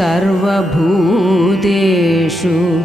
സർവഭൂതേഷു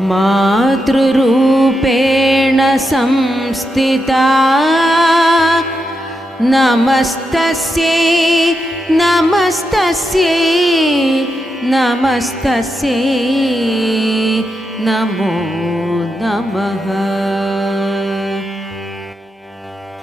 മാതൃരൂപേണ സംസ്ഥിതാ. നമസ്തസ്യൈ നമസ്തസ്യൈ നമസ്തസ്യൈ. നമോ നമ.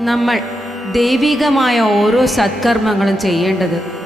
നമ്മൾ ദൈവികമായ ഓരോ സത്കർമ്മങ്ങളും ചെയ്യേണ്ടത്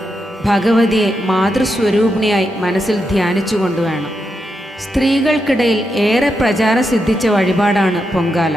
ഭഗവതിയെ മാതൃസ്വരൂപിണിയായി മനസ്സിൽ ധ്യാനിച്ചുകൊണ്ട് വേണം. സ്ത്രീകൾക്കിടയിൽ ഏറെ പ്രചാരം സിദ്ധിച്ച വഴിപാടാണ് പൊങ്കാല.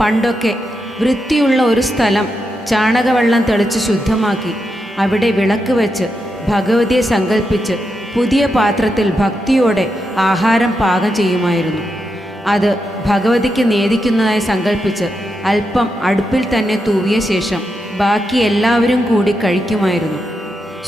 പണ്ടൊക്കെ വൃത്തിയുള്ള ഒരു സ്ഥലം ചാണകവെള്ളം തെളിച്ച് ശുദ്ധമാക്കി അവിടെ വിളക്ക് വെച്ച് ഭഗവതിയെ സങ്കല്പിച്ച് പുതിയ പാത്രത്തിൽ ഭക്തിയോടെ ആഹാരം പാകം ചെയ്യുമായിരുന്നു. അത് ഭഗവതിക്ക് നേദിക്കുന്നതായി സങ്കല്പിച്ച് അല്പം അടുപ്പിൽ തന്നെ തൂവിയ ശേഷം ബാക്കി എല്ലാവരും കൂടി കഴിക്കുമായിരുന്നു.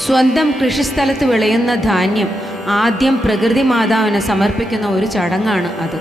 സ്വന്തം കൃഷിസ്ഥലത്ത് വിളയുന്ന ധാന്യം ആദ്യം പ്രകൃതി മാതാവിന് സമർപ്പിക്കുന്ന ഒരു ചടങ്ങാണ് അത്.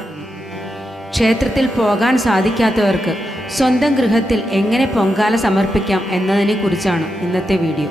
ക്ഷേത്രത്തിൽ പോകാൻ സാധിക്കാത്തവർക്ക് സ്വന്തം ഗൃഹത്തിൽ എങ്ങനെ പൊങ്കാല സമർപ്പിക്കാം എന്നതിനെക്കുറിച്ചാണ് ഇന്നത്തെ വീഡിയോ.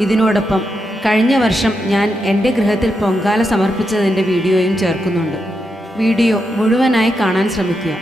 ഇതിനോടൊപ്പം കഴിഞ്ഞ വർഷം ഞാൻ എന്റെ ഗൃഹത്തിൽ പൊങ്കാല സമർപ്പിച്ചതിന്റെ വീഡിയോയും ചേർക്കുന്നുണ്ട്. വീഡിയോ മുഴുവനായി കാണാൻ ശ്രമിക്കുക.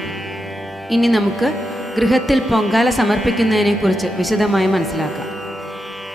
ഇനി നമുക്ക് ഗൃഹത്തിൽ പൊങ്കാല സമർപ്പിക്കുന്നതിനെക്കുറിച്ച് വിശദമായി മനസ്സിലാക്കാം.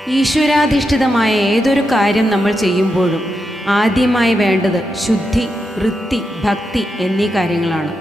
ഈശ്വരാധിഷ്ഠിതമായ ഏതൊരു കാര്യം നമ്മൾ ചെയ്യുമ്പോഴും ആദ്യമായി വേണ്ടത് ശുദ്ധി വൃത്തി ഭക്തി എന്നീ കാര്യങ്ങളാണ്.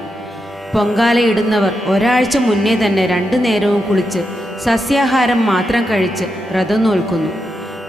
പൊങ്കാലയിടുന്നവർ ഒരാഴ്ച മുന്നേ തന്നെ രണ്ടു നേരവും കുളിച്ച് സസ്യാഹാരം മാത്രം കഴിച്ച് വ്രതം നോൽക്കുന്നു.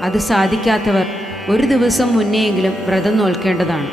അത് സാധിക്കാത്തവർ ഒരു ദിവസം മുന്നേയെങ്കിലും വ്രതം നോൽക്കേണ്ടതാണ്.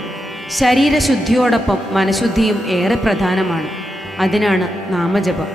ശരീരശുദ്ധിയോടൊപ്പം മനഃശുദ്ധിയും ഏറെ പ്രധാനമാണ്. അതിനാണ് നാമജപം.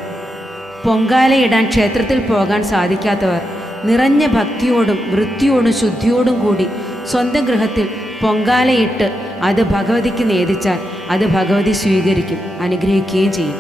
പൊങ്കാലയിടാൻ ക്ഷേത്രത്തിൽ പോകാൻ സാധിക്കാത്തവർ നിറഞ്ഞ ഭക്തിയോടും വൃത്തിയോടും ശുദ്ധിയോടും കൂടി സ്വന്തം ഗൃഹത്തിൽ പൊങ്കാലയിട്ട് അത് ഭഗവതിക്ക് നേദിച്ചാൽ അത് ഭഗവതി സ്വീകരിക്കും അനുഗ്രഹിക്കുകയും ചെയ്യും.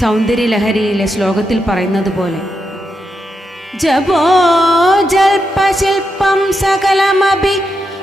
സൗന്ദര്യലഹരിയിലെ ശ്ലോകത്തിൽ പറയുന്നത് പോലെ ജപോ സകലമപി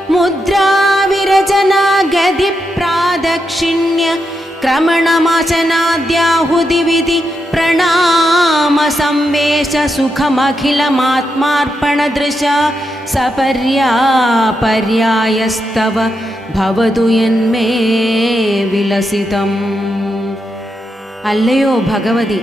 മുദ്രാവിരചന ഗതി പ്രാദക്ഷിണ്യ സംവേശ സുഖമഖിലമാത്മാർപ്പണദൃശ സപര്യാ പര്യായസ്തവ ഭവതു യന്മേ വിലസിതം അല്ലയോ ഭഗവതി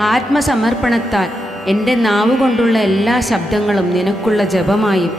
ആത്മസമർപ്പണത്താൽ എന്റെ നാവുകൊണ്ടുള്ള എല്ലാ ശബ്ദങ്ങളും നിനക്കുള്ള ജപമായും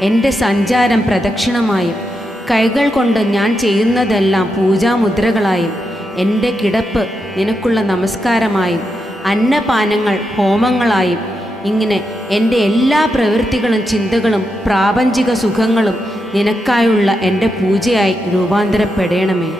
എന്റെ സഞ്ചാരം പ്രദക്ഷിണമായും കൈകൾ കൊണ്ട് ഞാൻ ചെയ്യുന്നതെല്ലാം പൂജാമുദ്രകളായും എന്റെ കിടപ്പ് നിനക്കുള്ള നമസ്കാരമായും അന്നപാനങ്ങൾ ഹോമങ്ങളായും ഇങ്ങനെ എന്റെ എല്ലാ പ്രവൃത്തികളും ചിന്തകളും പ്രാപഞ്ചിക സുഖങ്ങളും നിനക്കായുള്ള എന്റെ പൂജയായി രൂപാന്തരപ്പെടണമേ.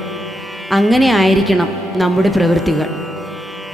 അങ്ങനെ ആയിരിക്കണം നമ്മുടെ പ്രവൃത്തികൾ.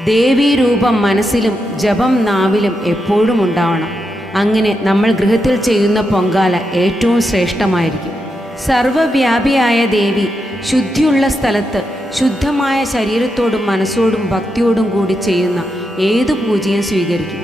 ദേവീരൂപം മനസ്സിലും ജപം നാവിലും എപ്പോഴും ഉണ്ടാവണം. അങ്ങനെ നമ്മൾ ഗൃഹത്തിൽ ചെയ്യുന്ന പൊങ്കാല ഏറ്റവും ശ്രേഷ്ഠമായിരിക്കും. സർവവ്യാപിയായ ദേവി ശുദ്ധിയുള്ള സ്ഥലത്ത് ശുദ്ധമായ ശരീരത്തോടും മനസ്സോടും ഭക്തിയോടും കൂടി ചെയ്യുന്ന ഏതു പൂജയും സ്വീകരിക്കും.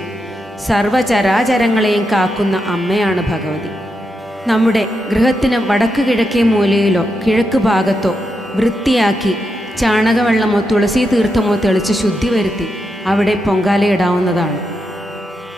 സർവചരാചരങ്ങളെയും കാക്കുന്ന അമ്മയാണ് ഭഗവതി. നമ്മുടെ ഗൃഹത്തിന് വടക്ക് കിഴക്കേ മൂലയിലോ കിഴക്ക് ഭാഗത്തോ വൃത്തിയാക്കി ചാണകവെള്ളമോ തുളസി തീർത്ഥമോ തെളിച്ച് ശുദ്ധി വരുത്തി അവിടെ പൊങ്കാലയിടാവുന്നതാണ്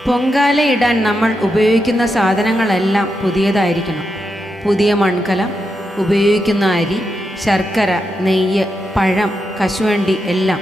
പൊങ്കാലയിടാൻ നമ്മൾ ഉപയോഗിക്കുന്ന സാധനങ്ങളെല്ലാം പുതിയതായിരിക്കണം. പുതിയ മൺകലം ഉപയോഗിക്കുന്ന അരി ശർക്കര നെയ്യ് പഴം കശുവണ്ടി എല്ലാം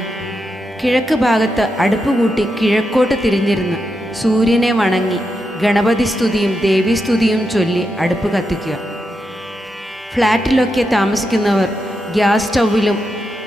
കിഴക്ക് ഭാഗത്ത് അടുപ്പ് കൂട്ടി കിഴക്കോട്ട് തിരിഞ്ഞിരുന്ന് സൂര്യനെ വണങ്ങി ഗണപതി സ്തുതിയും ദേവീസ്തുതിയും ചൊല്ലി അടുപ്പ് കത്തിക്കുക. ഫ്ലാറ്റിലൊക്കെ താമസിക്കുന്നവർ ഗ്യാസ് സ്റ്റൗവിലും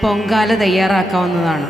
പൊങ്കാല തയ്യാറാക്കാവുന്നതാണ്.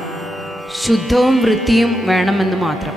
ശുദ്ധവും വൃത്തിയും വേണമെന്ന് മാത്രം.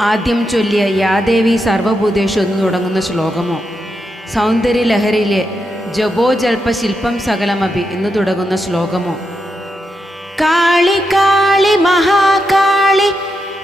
ആദ്യം ചൊല്ലിയ യാദേവി സർവഭൂതേഷു എന്ന് തുടങ്ങുന്ന ശ്ലോകമോ സൗന്ദര്യലഹരിയിലെ ജപോജൽപ ശില്പം സകലമപി എന്ന് തുടങ്ങുന്ന ശ്ലോകമോ? കാളി കാളി മഹാകാളി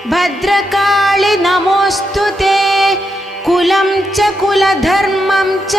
ഭദ്രകാളി നമോസ്തുതേ കുലം ച കുലധർമ്മം ച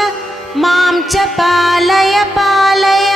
മാം ച പാലയ പാലയ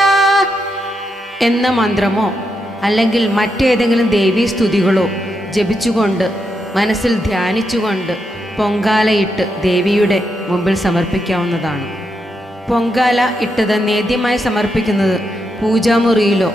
എന്ന മന്ത്രമോ? അല്ലെങ്കിൽ മറ്റേതെങ്കിലും ദേവീ സ്തുതികളോ ജപിച്ചുകൊണ്ട് മനസ്സിൽ ധ്യാനിച്ചുകൊണ്ട് പൊങ്കാലയിട്ട് ദേവിയുടെ മുമ്പിൽ സമർപ്പിക്കാവുന്നതാണ്. പൊങ്കാല ഇട്ടത് നേദ്യമായി സമർപ്പിക്കുന്നത് പൂജാമുറിയിലോ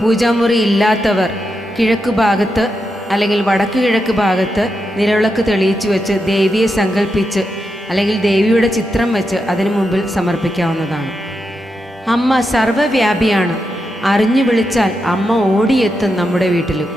പൂജാമുറി ഇല്ലാത്തവർ കിഴക്ക് ഭാഗത്ത് അല്ലെങ്കിൽ വടക്ക് കിഴക്ക് ഭാഗത്ത് നിലവിളക്ക് തെളിയിച്ചു വെച്ച് ദേവിയെ സങ്കല്പിച്ച് അല്ലെങ്കിൽ ദേവിയുടെ ചിത്രം വെച്ച് അതിനു മുമ്പിൽ സമർപ്പിക്കാവുന്നതാണ്. അമ്മ സർവവ്യാപിയാണ് അറിഞ്ഞു വിളിച്ചാൽ അമ്മ ഓടിയെത്തും നമ്മുടെ വീട്ടിലും.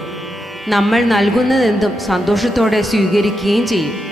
നമ്മൾ നൽകുന്നതെന്തും സന്തോഷത്തോടെ സ്വീകരിക്കുകയും ചെയ്യും.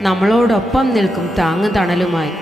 നമ്മളോടൊപ്പം നിൽക്കും താങ്ങും തണലുമായി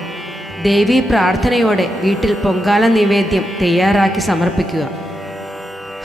ദേവി പ്രാർത്ഥനയോടെ വീട്ടിൽ പൊങ്കാല നിവേദ്യം തയ്യാറാക്കി സമർപ്പിക്കുക.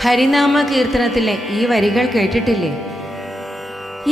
ഹരിനാമ കീർത്തനത്തിലെ ഈ വരികൾ കേട്ടിട്ടില്ലേ?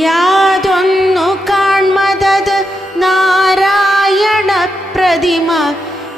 യാതൊന്നു കാൺമതത് നാരായണ പ്രതിമ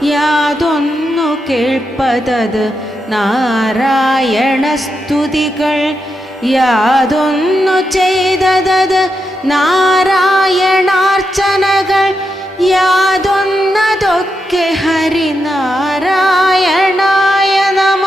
യാതൊന്നു കേൾപ്പതത് നാരായണ സ്തുതികൾ യാതൊന്നു ചെയ്തതത് നാരായണാർച്ചനകൾ യാതൊന്നതൊക്കെ ഹരിനാരായണായ നമ.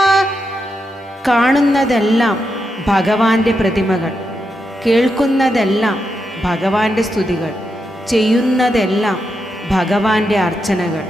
കാണുന്നതെല്ലാം ഭഗവാന്റെ പ്രതിമകൾ കേൾക്കുന്നതെല്ലാം ഭഗവാന്റെ സ്തുതികൾ ചെയ്യുന്നതെല്ലാം ഭഗവാന്റെ അർച്ചനകൾ.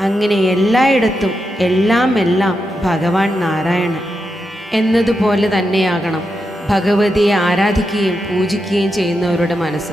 അങ്ങനെ എല്ലായിടത്തും എല്ലാം എല്ലാം ഭഗവാൻ നാരായണൻ എന്നതുപോലെ തന്നെയാകണം. ഭഗവതിയെ ആരാധിക്കുകയും പൂജിക്കുകയും ചെയ്യുന്നവരുടെ മനസ്സ്.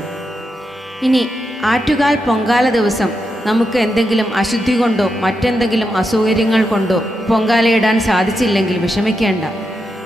ഇനി ആറ്റുകാൽ പൊങ്കാല ദിവസം നമുക്ക് എന്തെങ്കിലും അശുദ്ധി കൊണ്ടോ മറ്റെന്തെങ്കിലും അസൗകര്യങ്ങൾ കൊണ്ടോ പൊങ്കാലയിടാൻ സാധിച്ചില്ലെങ്കിൽ വിഷമിക്കേണ്ട.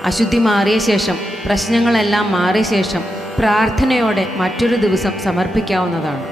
അശുദ്ധി മാറിയ ശേഷം പ്രശ്നങ്ങളെല്ലാം മാറിയ ശേഷം പ്രാർത്ഥനയോടെ മറ്റൊരു ദിവസം സമർപ്പിക്കാവുന്നതാണ്.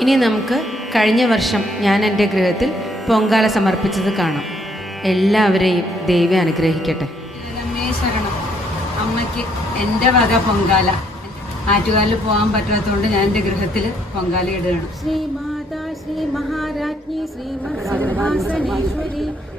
ഇനി നമുക്ക് കഴിഞ്ഞ വർഷം ഞാൻ എന്റെ ഗൃഹത്തിൽ പൊങ്കാല സമർപ്പിച്ചത് കാണാം. എല്ലാവരെയും ദൈവം അനുഗ്രഹിക്കട്ടെ. എന്റെ വക പൊങ്കാല. ആറ്റുകാലിൽ പോകാൻ പറ്റാത്തതുകൊണ്ട് ഞാൻ എന്റെ ഗൃഹത്തിൽ പൊങ്കാല ഇടുകയാണ്. ശ്രീ മാതാ ശ്രീ മഹാരാജ്ഞി ശ്രീ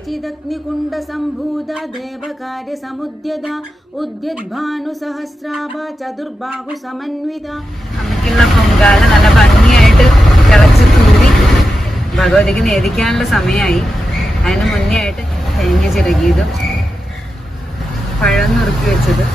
ചിതഗ്നികുണ്ട സംഭൂത ദേവകാര്യ സമുദ്യത ഉദ്യദ്ഭാനു സഹസ്രാഭ ചതുർബാഹു സമന്വിത. അമ്മയ്ക്കുള്ള പൊങ്കാല നല്ല ഭംഗിയായിട്ട് തിളച്ച് തൂവി ഭഗവതിക്ക് നേദിക്കാനുള്ള സമയമായി. അതിന് മുന്നേ ആയിട്ട് തേങ്ങ ചിറകിയതും പഴം നുറുക്കി വെച്ചത്.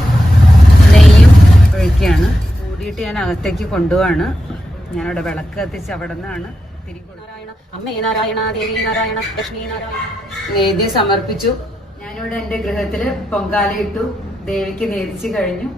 ഇരിക്കുകയാണ്. ഊരിയിട്ട് ഞാൻ അകത്തേക്ക് കൊണ്ടുപോവാണ്. ഞാനവിടെ വിളക്ക് കത്തിച്ച് അവിടെ നിന്നാണ് നേദ്യം സമർപ്പിച്ചു. ഞാനിവിടെ എന്റെ ഗൃഹത്തിൽ പൊങ്കാലയിട്ടു ദേവിക്ക് നേദിച്ചു കഴിഞ്ഞു.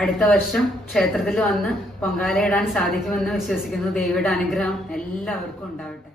അടുത്ത വർഷം ക്ഷേത്രത്തിൽ വന്ന് പൊങ്കാലയിടാൻ സാധിക്കുമെന്ന് വിശ്വസിക്കുന്നു. ദേവിയുടെ അനുഗ്രഹം എല്ലാവർക്കും ഉണ്ടാവട്ടെ.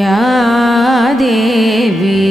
യാ ദേവി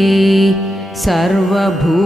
സർവഭൂതേഷു